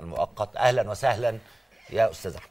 المؤقت. أهلا وسهلا يا أستاذ أحمد.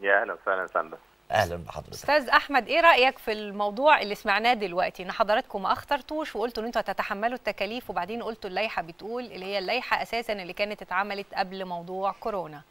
يا أهلا وسهلا سنده أهلا بحضرتك. أستاذ أحمد إيه رأيك في الموضوع اللي سمعناه دلوقتي؟ إن حضراتكم ما اخترتوش وقلتوا إن أنتوا هتتحملوا التكاليف وبعدين قلتوا اللائحة بتقول اللي هي اللائحة أساسا اللي كانت اتعملت قبل موضوع كورونا.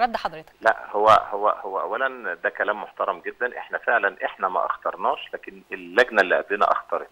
رد حضرتك. لا هو هو هو اولا ده كلام محترم جدا. إحنا فعلا إحنا ما اخترناش لكن اللجنة اللي قبلنا اختارت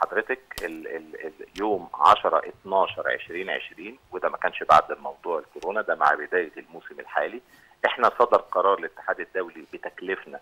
حضرتك ال ال يوم 10 12 2020 وده ما كانش بعد الموضوع الكورونا ده مع بداية الموسم الحالي. إحنا صدر قرار الاتحاد الدولي بتكليفنا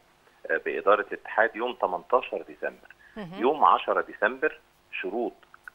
آه، بإدارة الاتحاد يوم 18 ديسمبر. يوم 10 ديسمبر شروط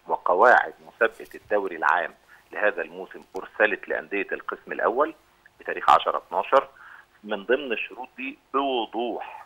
وقواعد مسابقه الدوري العام لهذا الموسم أرسلت لأندية القسم الأول بتاريخ 10 12 من ضمن الشروط دي بوضوح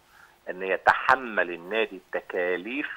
إن يتحمل النادي التكاليف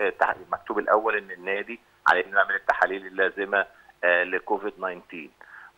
المكتوب الأول إن النادي عليه إنه يعمل التحاليل اللازمة آه، لكوفيد 19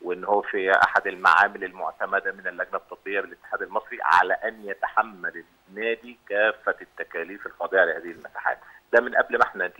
وإن هو في أحد المعامل المعتمدة من اللجنة الطبية بالاتحاد المصري على أن يتحمل النادي كافة التكاليف الخاضعه لهذه المساحات ده من قبل ما إحنا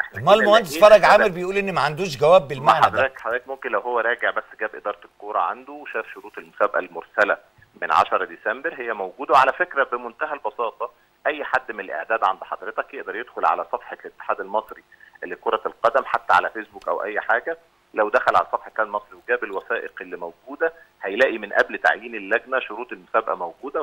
إحنا أمال المهندس فرج. عامر بيقول إن ما عندوش جواب بالمعنى ده حضرتك حضرتك ممكن لو هو راجع بس جاب إدارة الكورة عنده وشاف شروط المسابقة المرسلة من 10 ديسمبر هي موجودة وعلى فكرة بمنتهى البساطة أي حد من الإعداد عند حضرتك يقدر يدخل على صفحة الاتحاد المصري لكرة القدم حتى على فيسبوك أو أي حاجة. لو دخل على صفحة الاتحاد المصري وجاب الوثائق اللي موجودة هيلاقي من قبل تعيين اللجنة شروط المسابقة موجودة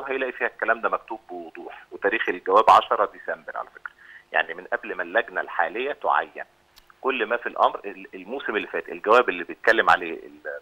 وهيلاقي فيها الكلام ده مكتوب بوضوح. وتاريخ الجواب 10 ديسمبر على فكرة. يعني من قبل ما اللجنة الحالية تعين. كل ما في الأمر الموسم اللي فات الجواب اللي بيتكلم عليه ال-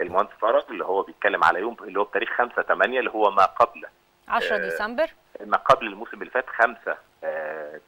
المهندس فرج اللي هو بيتكلم على يوم اللي هو بتاريخ 5 8 اللي هو ما قبل 10 آه، ديسمبر. ما قبل الموسم اللي فات 5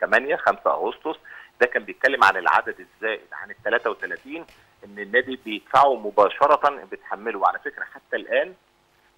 8 5 أغسطس. ده كان بيتكلم عن العدد الزائد عن ال 33 إن النادي بيدفعه مباشرة بتحمله وعلى فكرة حتى الآن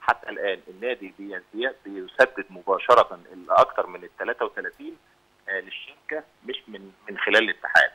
حتى الآن النادي بي- بي- بيسدد مباشرة الاكثر من ال 33 آه، للشركة مش من من خلال الاتحاد.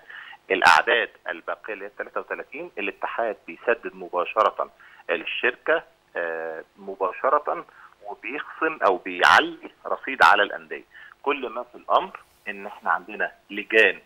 الأعداد الباقية اللي هي 33 الاتحاد بيسدد مباشرة للشركة آه، مباشرة. وبيخصم أو بيعلي رصيد على الأندية. كل ما في الأمر إن إحنا عندنا لجان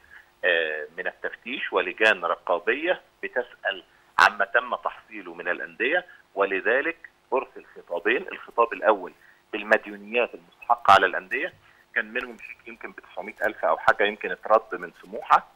آه، من التفتيش ولجان رقابية بتسأل عما تم تحصيله من الأندية ولذلك ارسل خطابين الخطاب الأول بالمديونيات المستحقة على الأندية كان منهم يمكن ب 900000 أو حاجة يمكن اترد من سموحة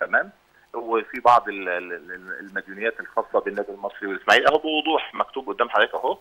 تمام؟ وفي بعض ال- ال- ال- المديونيات الخاصة بالنادي المصري والإسماعيلي. أهو بوضوح مكتوب قدام حضرتك أهو.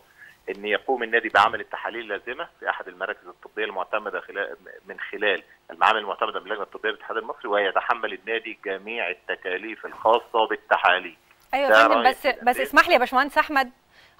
إن يقوم النادي بعمل التحاليل اللازمة في أحد المراكز الطبية المعتمدة خلال من خلال المعامل المعتمدة من اللجنه الطبية بالاتحاد المصري ويتحمل النادي جميع التكاليف الخاصة بالتحاليل أيوه يا فندم بس بس. اسمح لي يا باشمهندس أحمد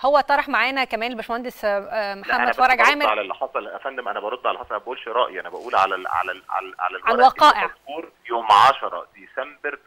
هو طرح معانا كمان الباشمهندس آه، محمد فرج برد عامر على اللي حصل يا فندم أنا برد على اللي حصل ما بقولش رأيي أنا بقول على ال على ال على ال على الوقائع. يوم 10 ديسمبر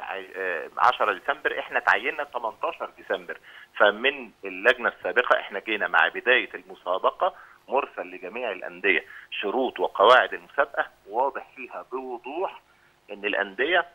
10 ديسمبر إحنا تعيننا 18 ديسمبر. فمن اللجنة السابقة إحنا جينا مع بداية المسابقة مرسل لجميع الأندية شروط وقواعد المسابقة واضح فيها بوضوح إن الأندية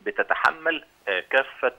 بتتحمل آه، كافة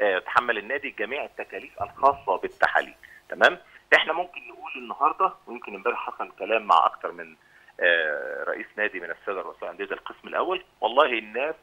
آه، تحمل النادي جميع التكاليف الخاصة بالتحاليل. تمام؟ إحنا ممكن نقول النهارده ويمكن امبارح حصل كلام مع أكتر من آه، رئيس نادي من السادة رؤساء انديه القسم الأول. والله الناس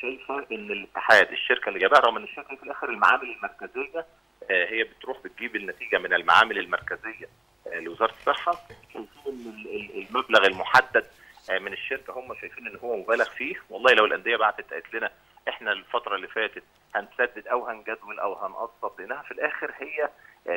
شايفة إن الاتحاد الشركة اللي جابها رغم إن الشركة في الآخر المعامل المركزية آه، هي بتروح بتجيب النتيجة من المعامل المركزية آه، لوزارة الصحة شايفين إن ال- ال- المبلغ المحدد آه، من الشركة هم شايفين إن هو مبالغ فيه والله لو الأندية بعتت قالت لنا إحنا الفترة اللي فاتت هنسدد أو هنجدول أو هنقسط لأنها في الآخر هي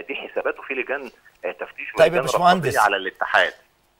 دي حساباته في لجان تفتيش طيب يا باشمهندس. على الاتحاد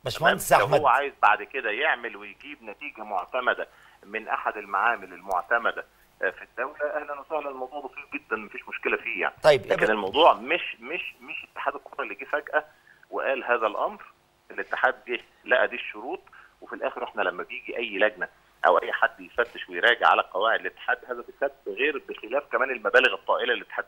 باشمهندس؟ أحمد هو عايز بعد كده يعمل ويجيب نتيجة معتمدة من أحد المعامل المعتمدة آه، في الدولة أهلا وسهلا الموضوع بسيط جدا مفيش مشكلة فيه يعني. طيب لكن با- الموضوع مش مش مش اتحاد الكرة اللي جه فجأة وقال هذا الأمر الاتحاد جه لقى دي الشروط وفي الآخر إحنا لما بيجي أي لجنة أو أي حد يفتش ويراجع على قواعد الاتحاد هذا بيسد غير بخلاف كمان المبالغ الطائلة اللي الاتحاد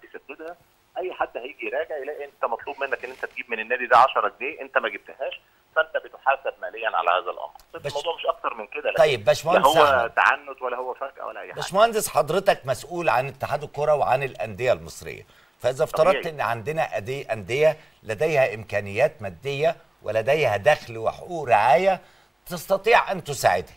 بيسددها اي حد هيجي يراجع يلاقي انت مطلوب منك ان انت تجيب من النادي ده 10 جنيه انت ما جبتهاش فانت بتحاسب ماليا على هذا الأمر. بس الموضوع مش أكتر من كده لا. طيب لا باشمهندس هو أحمد. تعنت ولا هو فجأة ولا أي حاجة. باشمهندس حضرتك مسؤول عن اتحاد الكرة وعن الأندية المصرية. فإذا افترضت. أن عندنا أدي- أندية لديها إمكانيات مادية ولديها دخل وحقوق رعاية تستطيع أن تساعدها.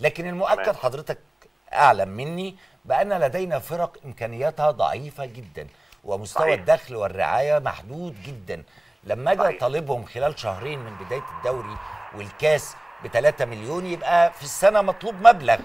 لكن المؤكد. حضرتك أعلم مني بأن لدينا فرق إمكانياتها ضعيفة جدا. ومستوى صحيح. الدخل والرعاية محدود جدا. لما أجي. أطالبهم خلال شهرين من بداية الدوري والكاس ب 3 مليون يبقى في السنة مطلوب مبلغ.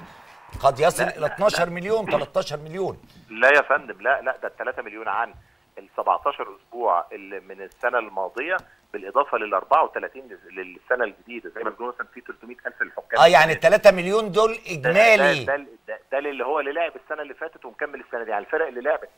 قد يصل لا، إلى لا، 12 مليون 13 مليون. لا يا فندم لا لا ده ال 3 مليون عن ال 17 أسبوع اللي من السنة الماضية بالإضافة لل 34 للسنة الجديدة. زي ما بيقولوا مثلا في 300 ألف للحكام آه يعني ال 3 مليون دول ده- إجمالي. ده, ده, ده, ده اللي هو اللي لعب السنة اللي فاتت ومكمل السنة دي. يعني الفرق اللي لعبت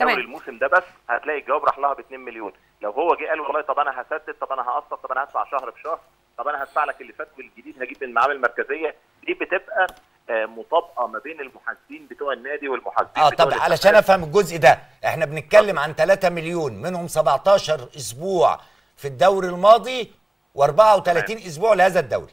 تمام. دوري الموسم ده بس هتلاقي الجواب راح لها ب 2 مليون. لو هو جه قال والله طب أنا هسدد طب أنا هقسط طب أنا هدفع شهر بشهر طب أنا هدفع لك اللي فات والجديد هجيب من المعامل المركزية. دي بتبقى آه، مطابقة ما بين المحاسبين بتوع النادي والمحاسبين آه طب. علشان أفهم الجزء ده إحنا بنتكلم عن 3 مليون منهم 17 أسبوع في الدوري الماضي و34 أسبوع لهذا الدوري.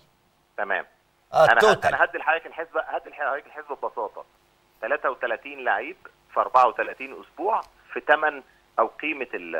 تمام. آه أنا أنا هدي لحضرتك الحسبة هدي لحضرتك الحسبة ببساطة. 33 لعيب 34 أسبوع في ثمن أو قيمة ال-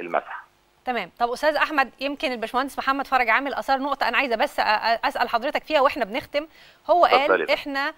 المسح. تمام. طب أستاذ أحمد يمكن الباشمهندس محمد فرج عامل آثار نقطة أنا عايزة بس أسأل حضرتك فيها وإحنا بنختم. هو قال. إحنا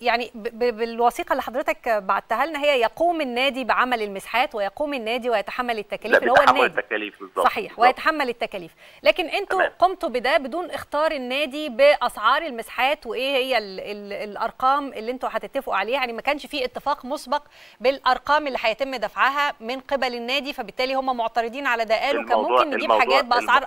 يعني ب- ب- بالوثيقة اللي حضرتك بعتها لنا هي يقوم النادي بعمل المسحات ويقوم النادي ويتحمل التكاليف هو النادي التكاليف بالظبط صحيح بالظبط. ويتحمل التكاليف لكن أنتوا. قمتوا بده بدون اختار النادي بأسعار المسحات وإيه هي ال ال الأرقام اللي أنتوا هتتفقوا عليها يعني ما كانش في اتفاق مسبق بالأرقام اللي هيتم دفعها من قبل النادي فبالتالي هم معترضين على ده قالوا كان ممكن نجيب حاجات بأسعار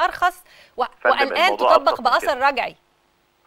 أرخص والآن تطبق باثر. رجعي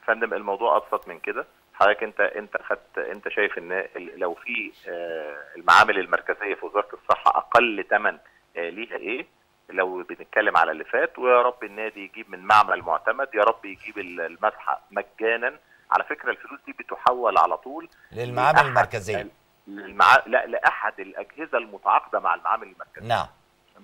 فندم الموضوع أبسط من كده حضرتك انت انت خدت انت شايف ان لو في آه، المعامل المركزية في وزارة الصحة أقل ثمن ليها إيه؟ لو بنتكلم على اللي فات ويا رب النادي يجيب من معمل معتمد يا رب يجيب ال- المسحه مجانا. على فكرة الفلوس دي بتحول على طول للمعامل المركزية. للمع... لا لأحد الأجهزة المتعاقدة مع المعامل المركزية. نعم.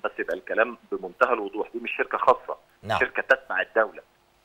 بس يبقى الكلام بمنتهى الوضوح دي مش شركة خاصة نعم. شركة تتبع الدولة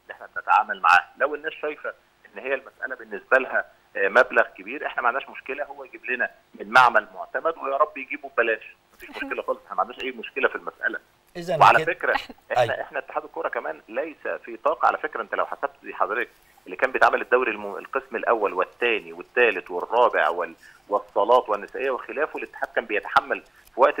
اللي إحنا بنتعامل معاها. لو الناس شايفة إن هي المسألة بالنسبة لها آه، مبلغ كبير. إحنا ما عندناش مشكلة هو يجيب لنا من معمل معتمد ويا رب يجيبه ببلاش. مفيش مشكلة خالص إحنا ما عندناش أي مشكلة في المسألة. اذا وعلى كده- فكرة. إحنا إحنا اتحاد الكورة كمان ليس في طاقة. على فكرة أنت لو حسبت زي حضرتك اللي كان بيتعمل الدوري الم... القسم الأول والثاني والثالث والرابع وال... والصالات والنسائية وخلافه الاتحاد كان بيتحمل في وقت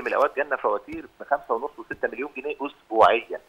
من الأوقات جالنا فواتير ب 5.5 و6 مليون جنيه اسبوعيا.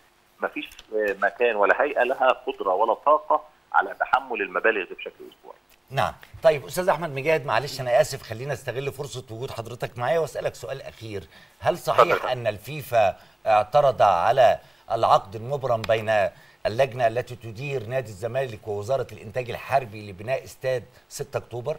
مفيش آه، مكان ولا هيئة لها قدرة ولا طاقة على تحمل المبالغ دي بشكل أسبوعي. نعم. طيب أستاذ أحمد مجاهد معلش أنا آسف خلينا أستغل فرصة وجود حضرتك معايا وأسألك سؤال أخير. هل صحيح. أن الفيفا اعترض على العقد المبرم بين اللجنة التي تدير نادي الزمالك ووزارة الإنتاج الحربي لبناء استاد 6 أكتوبر؟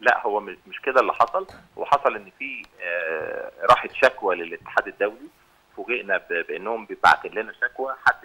لا هو مش كده اللي حصل. هو حصل إن في آه، راحت شكوى للاتحاد الدولي. فوجئنا بأنهم بيبعتوا لنا شكوى حد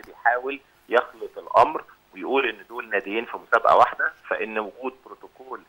ناديين في مسابقة واحدة فإن وجود بروتوكول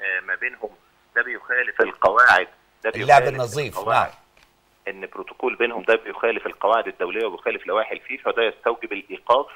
آه، ما بينهم ده بيخالف القواعد ده اللعب بيخالف النظيف القواعد. نعم. إن بروتوكول بينهم ده بيخالف القواعد الدولية وبيخالف لوائح الفيفا وده يستوجب الإيقاف.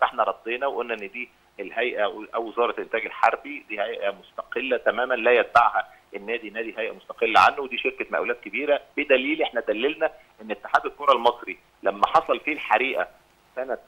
فإحنا ردينا وقلنا إن دي الهيئة أو وزارة الإنتاج الحربي دي هيئة مستقلة تماما لا يتبعها النادي نادي هيئة مستقلة عنه ودي شركة مقاولات كبيرة. بدليل إحنا دللنا إن اتحاد الكرة المصري لما حصل فيه الحريقة سنه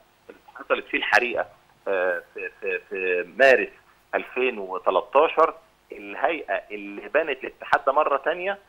حصلت فيه الحريقة في في في مارس 2013 الهيئة اللي بنت الاتحاد ده مرة ثانية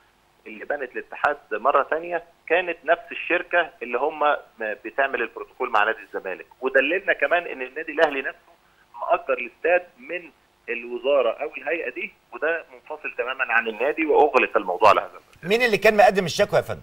اللي بنت الاتحاد مرة ثانية كانت نفس الشركة اللي هم بتعمل البروتوكول مع نادي الزمالك ودللنا كمان إن النادي الأهلي نفسه مأجر الاستاد من الوزارة أو الهيئة دي وده منفصل تماما عن النادي وأغلق الموضوع على هذا. مين اللي كان مقدم الشكوى يا فندم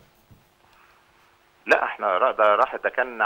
لا إحنا ده راح ده كان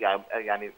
يعني يعني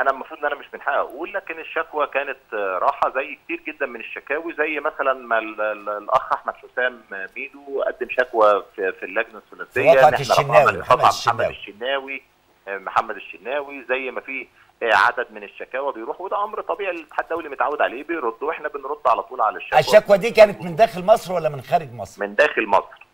أنا المفروض إن أنا مش من حقي أقول لكن الشكوى كانت آه، راحة زي كتير جدا من الشكاوي زي مثلا ما ال- ال- الأخ أحمد حسام ميدو قدم شكوى في, في اللجنة الثلاثية إن إحنا الشناوي، رفعنا محمد محمد الشناوي. آه، محمد الشناوي زي ما في آه، عدد من الشكاوى بيروحوا وده أمر طبيعي الاتحاد الدولي متعود عليه بيرد وإحنا بنرد على طول على الشكوى. الشكوى دي كانت من داخل مصر ولا من خارج مصر؟ من داخل مصر.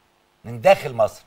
من داخل مصر.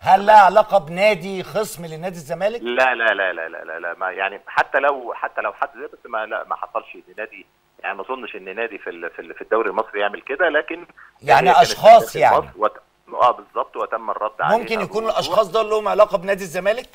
هل لها علاقة بنادي خصم لنادي الزمالك لا لا لا لا لا لا, لا ما يعني حتى لو حتى لو حد زي بس ما لا ما حصلش إن نادي يعني ما أظنش إن نادي في في ال- في الدوري المصري يعمل كده لكن يعني أشخاص داخل يعني. وت... آه بالظبط وتم الرد عليها ممكن يكون. الأشخاص دول لهم علاقة بنادي الزمالك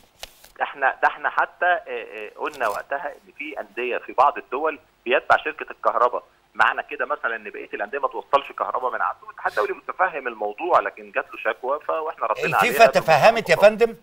إحنا ده إحنا حتى آه، آه، قلنا وقتها إن في أندية في بعض الدول بيتبع شركة الكهرباء معنى كده مثلا إن بقية الأندية ما توصلش كهرباء من عنده الاتحاد الدولي متفهم الموضوع لكن جات له شكوى ف- وإحنا ردينا عليها الفيفا تفهمت يا فندم؟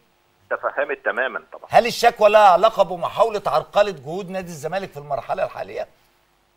تفهمت تماما طبعا. هل الشكوى لها علاقة بمحاولة عرقلة جهود نادي الزمالك في المرحلة الحالية؟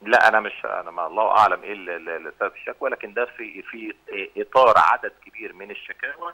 لا أنا مش أنا ما الله أعلم إيه سبب الشكوى لكن ده في في إطار عدد كبير من الشكاوى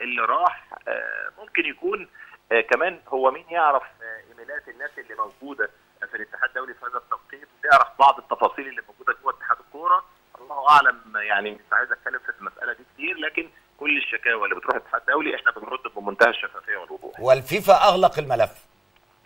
اللي راح آه، ممكن يكون آه، كمان هو مين يعرف آه، إيميلات الناس اللي موجودة في الاتحاد الدولي في هذا التوقيت ويعرف بعض التفاصيل اللي موجودة جوه اتحاد الكورة. الله أعلم يعني مش عايز أتكلم في المسألة دي كتير لكن كل الشكاوى اللي بتروح الاتحاد الدولي إحنا بنرد بمنتهى الشفافية والوضوح. والفيفا أغلق الملف.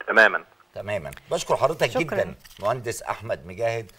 تماما. تماما. بشكر حضرتك شكراً. جدا مهندس أحمد مجاهد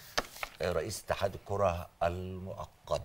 رئيس اتحاد الكرة المؤقت.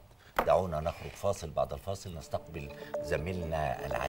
دعونا نخرج فاصل بعد الفاصل نستقبل زميلنا العزيز.